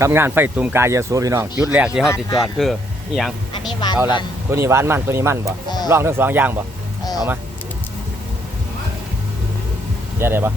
กับงานไฟตุ่มกายเยโสพี่น้องจุดแรกที่เฮาติดจอดคืออีหยังอันนี้หวานเอาละมัน ตัวนี้หวานมันตัวนี้มันบ่เออ ลองทั้งสองอย่างบ่เออเอามาแยกได้บ่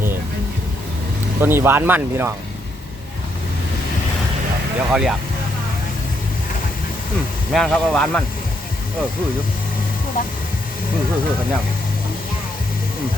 นี่ตัวนี้หวานมันพี่น้องเดี๋ยวเขาเรียกอืมแม่นครับว่าหวานมันเออคืออยู่พูดนะคือคือคือกันยังอืม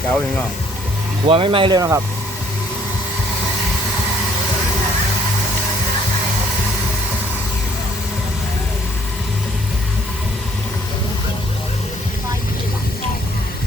เจ้าพี่น้อง หัวไม่ไหม้เลยนะครับ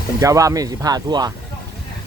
ผมจะว่ามีสิพาทัวร์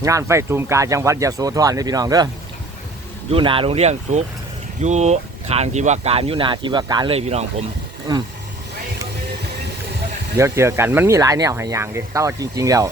งานไฟตูมกาจังหวัดยะโสธรนี่พี่น้องเด้ออยู่หนาโรงเรียนสุขอยู่ขางที่ว่าการอยู่หนาที่ว่าการเลยพี่น้องผม อืมเดี๋ยวเจอกันมันมีหลายแนวให้ย่างดิแต่ว่าจริง ๆ แล้ว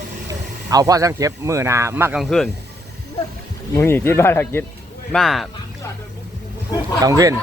เอาพ่อสังเก็บมือหนามากกลางคืนมือนี่ที่บ้านเราคิดมากลางเวน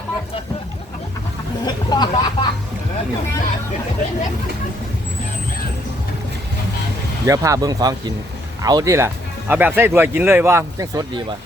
เดี๋ยวพาเบิ้งของกิน เอาที่ล่ะ เอาแบบใส่ถ้วยกินเลยว่าจังสดดีป่ะ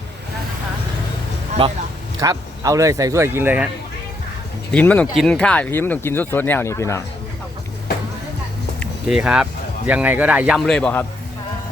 บ่ครับ เอาเลยใส่ถ้วยกินเลยฮะกินมันต้องกินข้าวกินมันต้องกินสดๆแนวนี้พี่น้องโอเครับ ยังไงก็ได้ยำเลยบ่ครับ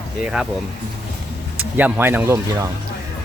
โอเคครับผมยำหอยนางรมพี่น้อง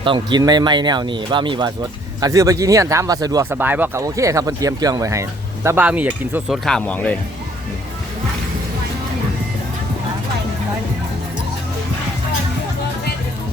ต้องกินไม่ไม่แนวนี้ว่ามีว่าสดถ้าซื้อไปกินเฮียนถามว่าสะดวกสบายบ่ก็โอเคครับเพิ่นเตรียมเครื่องไว้ให้แต่บ้ามีอยากกินสดๆข้ามหมองเลย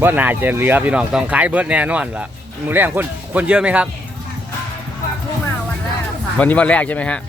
บ่น่าจะเหลือพี่น้องต้องขายเบิดแน่นอนล่ะมือแรกคนคนเยอะไหมครับวันนี้วันแรกใช่ไหมฮะ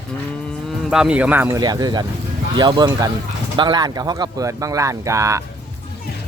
บ้ามีก็มามือแรกด้วยกัน เดี๋ยวเบิ่งกัน บางร้านกับห้องก็เปิด บางร้านกับ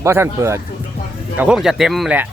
บ่ท่านเปิดก็คงจะเต็มแหละ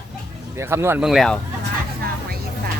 เดี๋ยวคำนวณเบิ่งแล้วราชาหอยอีสาน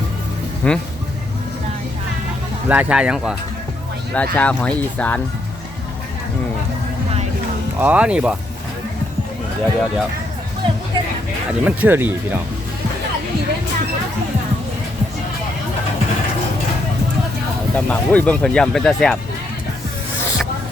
หึราชาหยังก่อนราชาหอยอีสานอืมอ๋อ นี่บ่เดี๋ยวเดี๋ยวเดี๋ยวอันนี้มันเชื่อรี่พี่น้องเอาแตะหมากอุ้ยเบิ่งเพิ่นยำเป็นตาแซ่บ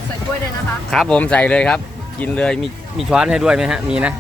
ใส่กล้วยเลยนะคะ ครับผมใส่เลยครับ กินเลยมีมีช้อนให้ด้วยไหมฮะ มีนะ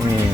อืม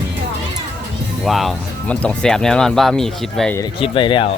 ว้าว มันต้องแสบแน่นอนบ้ามีคิดไว้คิดไว้แล้ว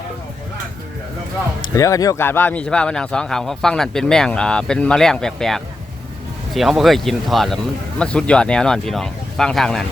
เดี๋ยวกันมีโอกาสว่ามีสภาพมันนางสองขางของฟังนั่นเป็นแมงอ่าเป็นแมลงแปลกๆที่เขาไม่เคยกินทอดมันมันสุดยอดแน่นอนพี่น้อง ฟังทางนั้น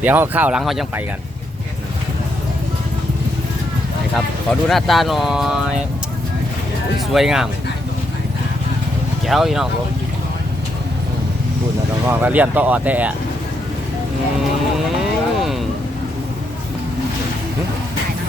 เดี๋ยวเขาเข้าหลังเขาจังไปกันนี่ครับขอดูหน้าตาหน่อย สวยงาม แก้วพี่น้องผมบุญนะน้องๆก็เรียนต่ออแต่อืม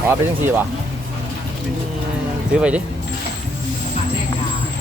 อ๋อเป็นจังซี่ป่ะซื้อไปดิ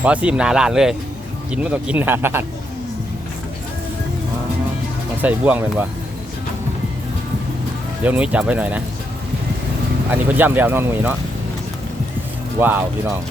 ขอซิมหนาร้านเลย กินไม่ต้องกินหนาร้านมันใส่บ่วงเป็นป่ะเดี๋ยวนุ่ยจับไว้หน่อยนะ อันนี้เพิ่นย่ำแล้วน้องนุ่ยเนาะ ว้าว พี่น้อง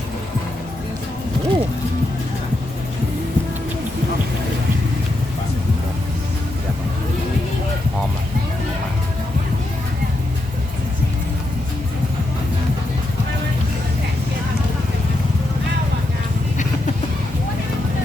อู้หอมอะ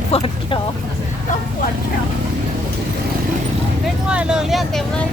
ปวดแขวต้องปวดแขวไม่ถ้วยเลยเรียกเต็มเลย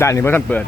ด้านนี้เพื่อนเปิด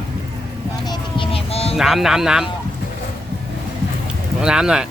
ตอนนี้จะกินแฮมเบอร์น้ำน้ำน้ำเอาน้ำหน่อย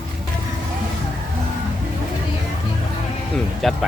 อืมจัดไป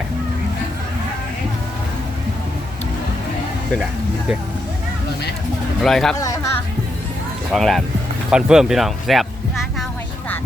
เป็นไงโอเคอร่อยครับอร่อยค่ะฟังแหลมคอนเฟิร์มพี่น้องแซ่บราชาหอยอีสาน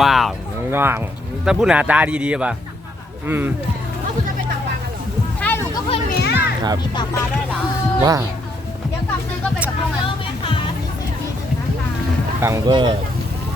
ว้าวน้องๆถ้าพูดหน้าตาดีๆป่ะอืมใช่หนูก็เพิ่งเนี้ยครับมีตับปลาด้วยเหรอว้าวเดี๋ยวกลับซื้อก็ไปกับพวกมันไหมคะซื้อสี่ปีหนึ่งนะคะตังเบอร์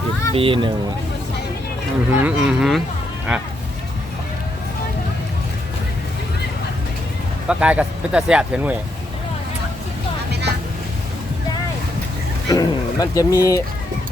อีกปีหนึ่งอือหืออือหืออะ ปลากายกับเป็นตาเสีบเห็นไหมมันจะมี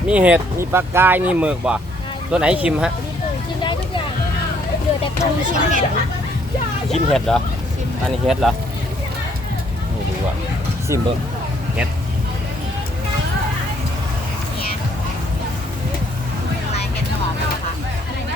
มีเห็ดมีปลากายมีหมึกบ่ตัวไหนชิมฮะชิมได้ทุกอย่างเหลือแต่ปูชิมเห็ดชิมเห็ดเหรออันนี้เห็ดเหรอนี่ดูว่าซิมเบิ้งเห็ด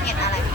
เห็ดอะไรเ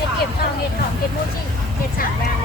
ห็ดเก็บเห็ดหอมเห็ดมูจิเห็ดสามแบบ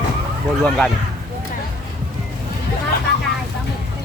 รวมกัน ปลาปลากายปลาหมึกฟู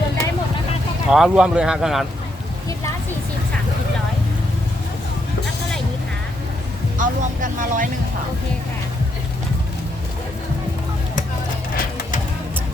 รวมได้หมดนะคะปลากายอ๋อรวมเลยฮะขนาดคิดละสี่สิบสามสิบร้อยรับเท่าไหร่ดีคะเอารวมกันมาร้อยหนึ่งค่ะ โอเคค่ะ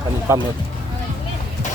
เป็นปลาหมึก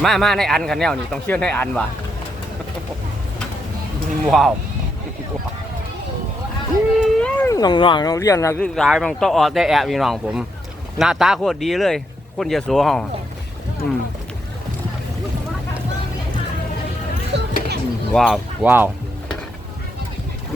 มามาในอันกันแนวนี่ต้องเชื่อในอันว่ะว้าวอืมน้องๆน้องเรียนนักศึกษาต้องต้องออดแต่แอบพี่น้องผม หน้าตาโคตรดีเลย คนเยโสห้องอืมอืม ว้าวว้าว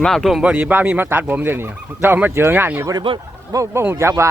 มาทุ่มพอดีบ้ามีมาตัดผมเดี๋ยวนี้เจ้ามาเจองานนี่พอดีบ่บ่บ่ฮู้จักว่า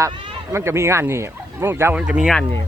มันจะมีงานนี่บ่ฮู้จักว่ามันจะมีงานนี่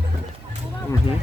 อือหือ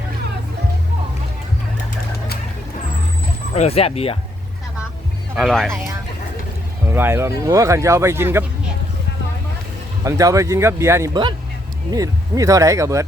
เออแซ่บดีอะใช่ปะอร่อยไหนอะอร่อยแล้วว่าขันจะเอาไปกินกับขันจะเอาไปกินกับเบียร์นี่เบิดมีมีเท่าไหร่กับเบิด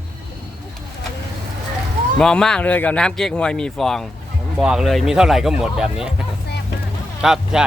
มองมากเลยกับน้ำเก๊กฮวยมีฟองผมบอกเลยมีเท่าไหร่ก็หมดแบบนี้ ครับใช่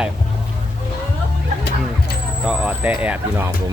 ก็ออดแต่แอบพี่น้องผม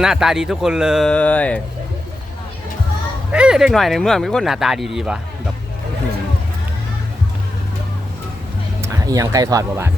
หน้าตาดีทุกคนเลยเอ๊ะเด็กหน่อยในเมืองมีคนหน้าตาดีๆปะแบบอียังไก่ทอดประบาท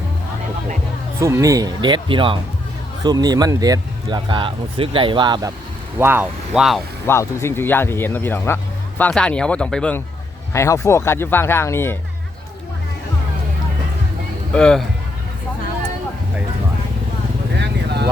ซุ่มนี่เด็ดพี่น้องซุ่มนี่มันเด็ดแล้วก็รู้สึกได้ว่าแบบว้าวว้าวว้าวทุกสิ่งทุกอย่างที่เห็นนะพี่น้องเนาะ ฟังทางนี้เขาบ่ต้องไปเบิ่งให้เขาโฟกัสอยู่ฟังทางนี้เออ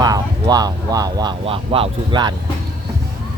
ว้าวว้าวว้าวว้าวว้าวว้าวทุกร้าน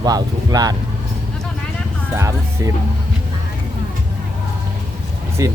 ว้าวทุกร้านสามสิบสิ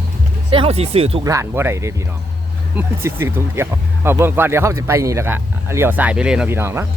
เอ้เขาสิซื้อทุกร้านบ่ได้เด้พี่น้องมันสิซื้อทุกเดียวเอาเบิ่งก่อนเดี๋ยวเขาจะไปนี่แล้วก็เลี้ยวซ้ายไปเลยเนาะพี่น้องเนาะ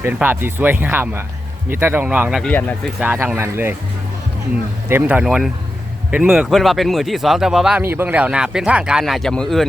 เป็นภาพที่สวยงามอะ มีแต่น้องๆนักเรียนนักศึกษาทั้งนั้นเลยอืมเต็มถนน เป็นมือเพิ่นว่าเป็นมือที่สองแต่ว่าว่ามีเบิ่งแล้วนาเป็นทางการน่าจะมืออื่น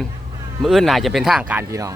มืออื่นน่าจะเป็นทางการพี่น้อง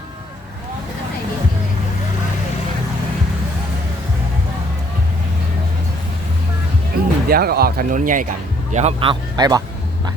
เดี๋ยวเขาก็ออกถนนใหญ่กัน เดี๋ยวเขาเอาไปบ่ไป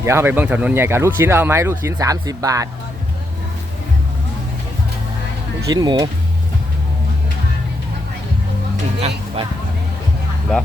เดี๋ยวเขาไปเบิ่งถนนใหญ่กันลูกชิ้นเอาไหมลูกชิ้น30บาทลูกชิ้นหมู เหรอ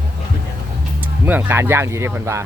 เมืองการย่างดีเด้เพิ่นว่า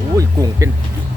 อุ้ยกุ้งเป็น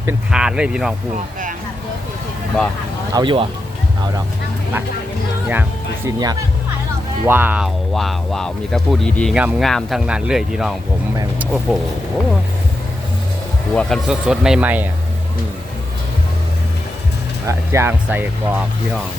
เป็นถาดเลยพี่น้องกุ้งบ่เอาอยู่อะเอาดอกไปย่างลูกชิ้นยักษ์ว้าวว้าวว้าวมีแต่ผู้ดีๆงามๆทั้งนั้นเลยพี่น้องผมแม่งโอ้โหหัวกันสดๆใหม่ๆอะอืมพระจางใส่กรอกพี่น้อง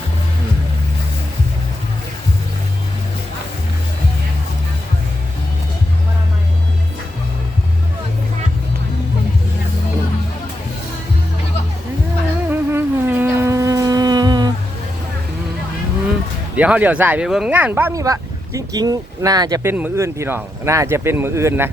ดี๋ยวเขาเลี้ยวซ้ายไปเบิ่งงานบ้ามีปะจริงๆน่าจะเป็นมืออื่นพี่น้อง น่าจะเป็นมืออื่นนะ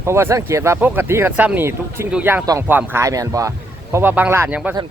เพราะว่าสังเกตว่าปกติคันซ้ำนี่ทุกชิ้นทุกอย่างต้องพร้อมขายแมนบ่เพราะว่าบางร้านยังบ่ทัน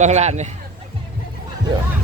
บางร้านนี่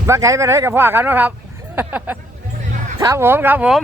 ว่าไกลไปไหนกับพ่อกันวะครับ ครับผมครับผม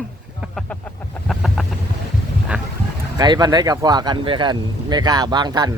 ไกลปันไดกับพ่อกันไปท่านไม่ค่าบางท่าน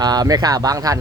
อ่าไม่ค่าบางท่าน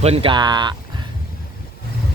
เพิ่นกา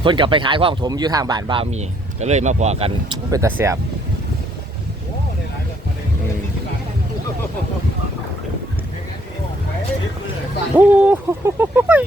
เพิ่นกับไปขายของถมอยู่ทางบ้านบ่าวมี ก็เลยมาพอกันเป็นตาแสบอืมโอ้ย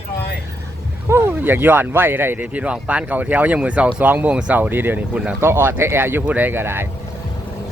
โอ้ยอยากย้อนไหวได้เด้พี่น้องปานเขาแถวยังมือเสาสองโมงเสาดีเดียวนี่พุ่นนะก็ออดแท้แออยู่ผู้ใดก็ได้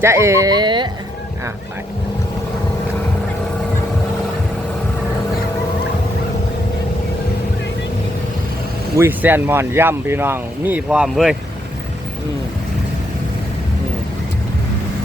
จะเออะไป อุ้ยแซนมอนย่ำพี่น้อง มีพร้อมเว้ยอืมอืม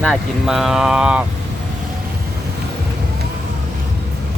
น่ากินมาก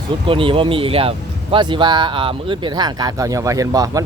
สุดกว่านี้ว่ามีอีกแล้วว่าสิว่าอ่ามืออื่นเป็นทางการก่อนเนี่ยว่าเห็นบ่มัน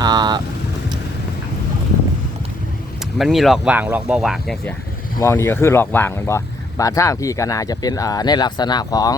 อ่ามันมีหลอกว่างหลอกบ่ว่างจังเสียมองนี่ก็คือหลอกว่างมันบ่บาดทางพี่ก็น่าจะเป็นอ่าในลักษณะของ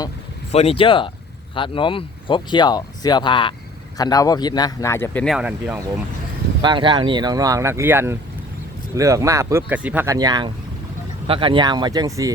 เฟอร์นิเจอร์ขนมครบเคี้ยวเสื้อผ้า คันเดาว่าผิดนะน่าจะเป็นแนวนั้นพี่น้องผมฟังทางนี่น้องๆนักเรียนเลือกมาปุ๊บกสิพักกันยางพักกันยางมาจังสี่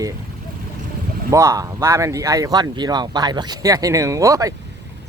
บ่ว่ามันดีไอคอนพี่น้องปลายบักใหญ่หนึ่งโอ้ย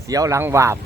เสียวหลังวาบ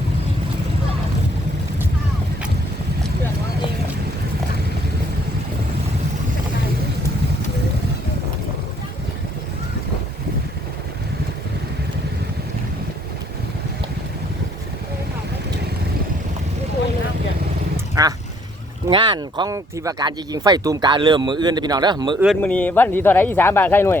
งานของที่ว่าการจะยิงไฟตูมการเริ่มมืออื่นเด้อพี่น้องเด้อมืออื่นมื้อนี้วันที่เท่าไหร่อีสานบ้านใครหน่วย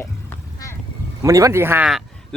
มื้อนี้วันที่ห้า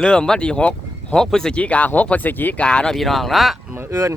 เริ่มวันที่หกหกพฤศจิกาหกพฤศจิกาเนาะพี่น้องเนาะมืออื่น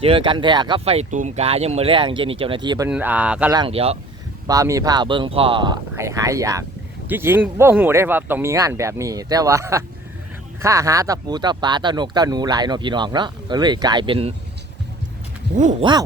เจอกันแท้กับไฟตูมกายังมือแรงเจนี่เจ้าหน้าที่เพิ่นอ่ากำลังเดี๋ยวป้ามีผ้าเบิ่งพ่อให้หายอยากที่จริงบ่ฮู้ได้ว่าต้องมีงานแบบนี้ แต่ว่าค่าหาตะปูตะปาตะนกตะหนูหลายเนาะพี่น้องเนาะก็เลยกลายเป็นอู้ว้าว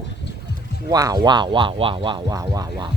ว้าวว้าวว้าวว้าวว้าวว้าวว้าวว้าว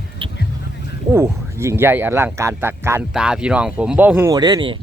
อู้ยิ่งใหญ่อลังการตะการตาพี่น้องผมบ่ฮู้เด้นี่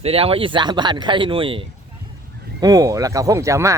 แสดงว่าอีสานบ้านใครหนุ่ยโอ้แล้วก็คงจะมา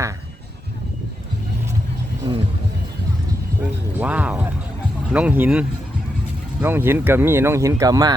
อืมโอ้ว้าว น้องหิน น้องหินกับมีน้องหินกับมา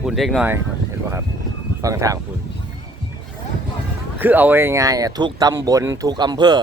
คุณเด็กน่อยเห็นป่ะครับ ฟังทางคุณ คือเอาง่ายๆทุกตำบลทุกอำเภอ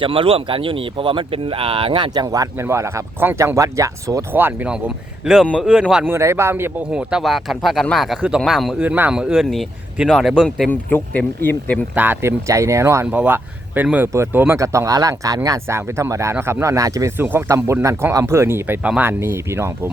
จะมาร่วมกันอยู่นี่เพราะว่ามันเป็นอ่างานจังหวัดเป็นว่าล่ะครับของจังหวัดยะโสธรพี่น้องผม เริ่มมืออื่นหอดมือใดบ้างมีบ่ฮู้แต่ว่าขันพากันมากก็คือต้องมามืออื่นมามืออื่นนี่พี่น้องได้เบิ่งเต็มจุกเต็มอิ่มเต็มตาเต็มใจแน่นอน เพราะว่าเป็นมือเปิดตัวมันก็ต้องอลังการงานสร้างเป็นธรรมดาเนาะครับนอกนาจะเป็นสูงของตำบลนั้นของอำเภอนี่ไปประมาณนี้พี่น้องผม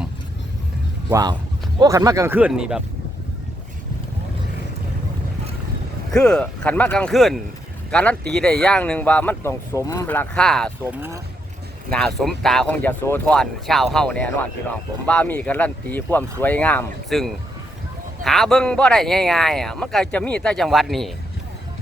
ว้าวโอ้ขันมากลางคืนนี่แบบ คือขันมากลางคืน การันตีได้อย่างหนึ่งว่ามันต้องสมราคาสมหน้าสมตาของยาโสธรชาวเฮาแน่นอนพี่น้องผมบ้ามีการันตีความสวยงาม ซึ่งหาเบิ่งบ่ได้ง่ายๆอะมันก็จะมีแต่จังหวัดนี้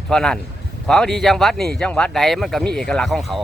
เท่านั้นของดีจังหวัดนี้จังหวัดใดมันก็มีเอกลักษณ์ของเขา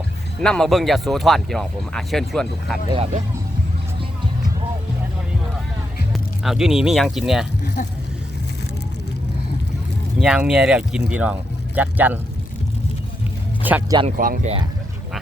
นำมาเบิ่งยาโสธรพี่น้องผมอะเชิญชวนทุกท่านเลยครับเอาอยู่นี่มียังกินเนี่ยยางเมียแล้วกินพี่น้องจักจัน จักจันของแกอะ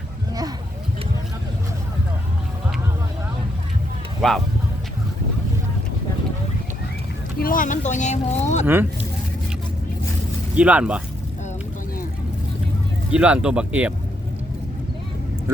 ว้าวที่ร้อยมันตัวใหญ่โหดหืมกี่ร้านบ่เออมันตัวใหญ่กี่ร้านตัวบักเอฟ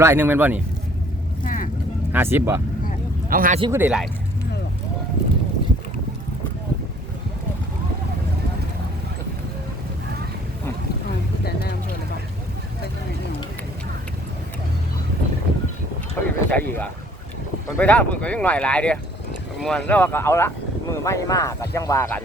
ร้อยหนึ่งเป็นบ่นี่ห้าห้าสิบบ่เอาห้าสิบก็ได้หลาย เอออืมแต่น้ำเพิ่นเลยป่ะไปตรงไหนเนี่ย เขาอยู่ใช้อีกอะมันไปทางพุ่นก็ยังหน่อยหลายเดียวมวนแล้วก็เอาละมือไม่มากกับจังว่ากัน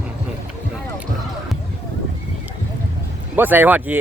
อืมอืมอืมบ่ใส่หอดขี้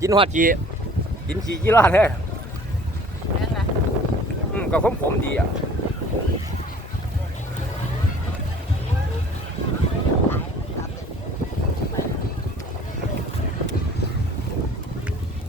กินหอดขี้กินขี้กี่ร้านเลยแม่นนะอืมก็ผมผมดีอะ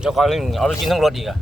จ้าของเรื่องเอาไปกินทั้งรถอีกอะ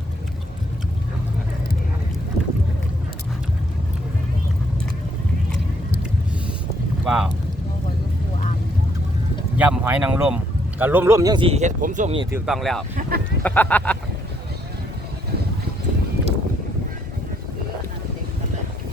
ว้าวยำหอยนางรมกับรวมๆยังสี่เฮ็ดผมส้มนี่ถูกต้องแล้ว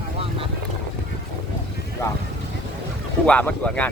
ระวังนะว้าวผู้ว่ามาตรวจงาน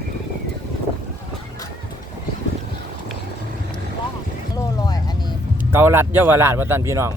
โลลอยอันนี้ เกาลัดเยาวราชวัตันพี่น้อง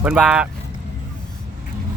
เพิ่นว่า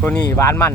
ตัวนี้หวานมัน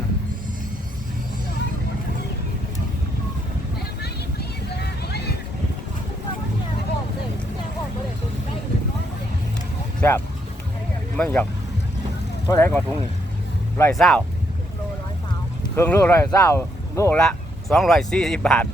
แซ่บมันอยากเท่าไหร่ก็ถุงนี่ร้อยเศร้าเครื่องลูกร้อยเศร้าลูกละสองร้อยสี่สิบบาท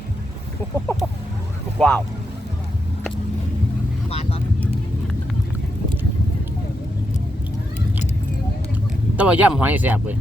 ว้าว หวานปะ แต่ว่าย่ำหอยแซ่บเลย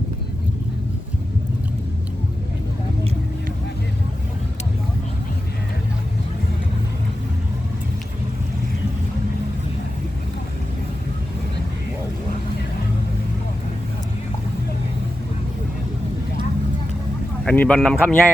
อันนี้บนนำคำใหญ่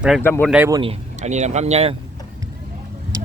เป็นตำบลใดบุนี่ อันนี้นำคำใหญ่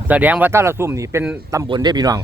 แสดงว่าตาละซุ่มนี่เป็นตำบลได้พี่น้อง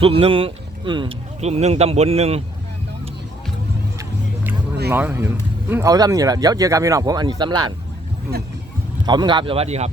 สุ่มหนึ่ง อืมสุ่มหนึ่งตำบลหนึ่งน้อยเห็นอืมเอาซ้ำนี่แหละเดี๋ยวเจอกันพี่น้องผมอันนี้ซ้ำล้านอืมขอบคุณครับสวัสดีครับ